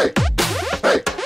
hey, hey.